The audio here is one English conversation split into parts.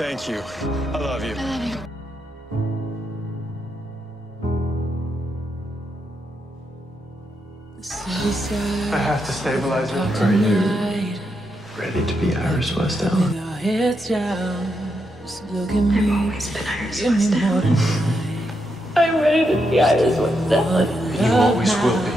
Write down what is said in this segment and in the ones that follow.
Thank you. I love you. I love you. I have to stabilize her. Are you ready to be Iris West, Allen? I've always been Iris West. I'm ready to be Iris West Allen. You always will be.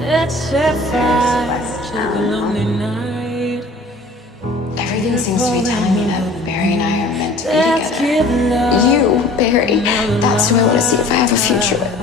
Let's set fire to the lonely night. Everything seems to be telling me that Barry and I are meant to be Let's together. give love. You, Barry, that's who I want to see if I have a future with.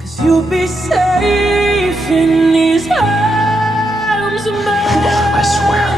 Cause you'll be safe in these arms of mine. I swear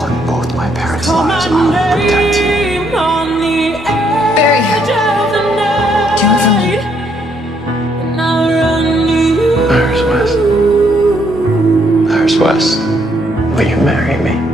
on both my parents' Call lives, I'll protect you. name on the edge Barry, of the night. do you ever mean? And I'll run to you. Iris West. Iris West. Will you marry me?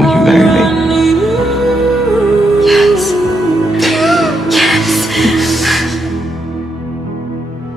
Will you marry me? Run to you. Yes. Yes.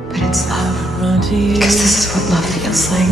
But it's love. Run to you. Because this is what love feels like.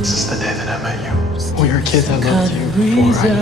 This is the day that I met you. When we were kids, I loved you of before reason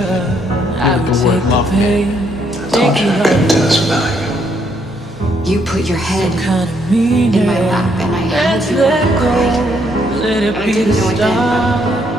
I I the word love. pain. I Take told you you I couldn't do this without you. You put your head Kind of meaning. in my lap and I held you let and go. cried. And I didn't know it then, start.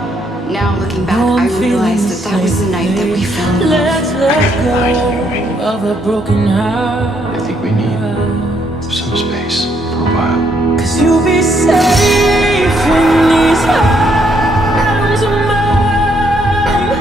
Now looking back, No, I I'm feeling that that was the night that we fell in love. Let's let go of a broken heart. I think we need some space for a while. Cause you'll be safe in these arms of mine.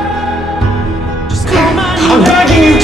Just call my I'm begging you.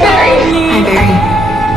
Barry! Hi, Barry.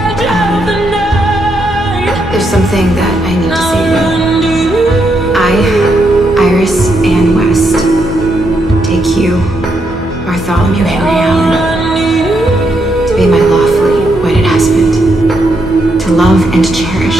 edge of the night. There's something that I need to say to you. Run to you. I, Iris Ann West, take you, Bartholomew Henry Allen, to be my lawfully wedded husband, to love and cherish,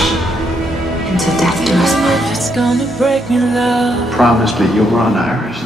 until death do us part. It's gonna break me, love, Promise me you'll run, Iris.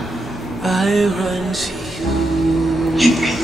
I run to you. Henry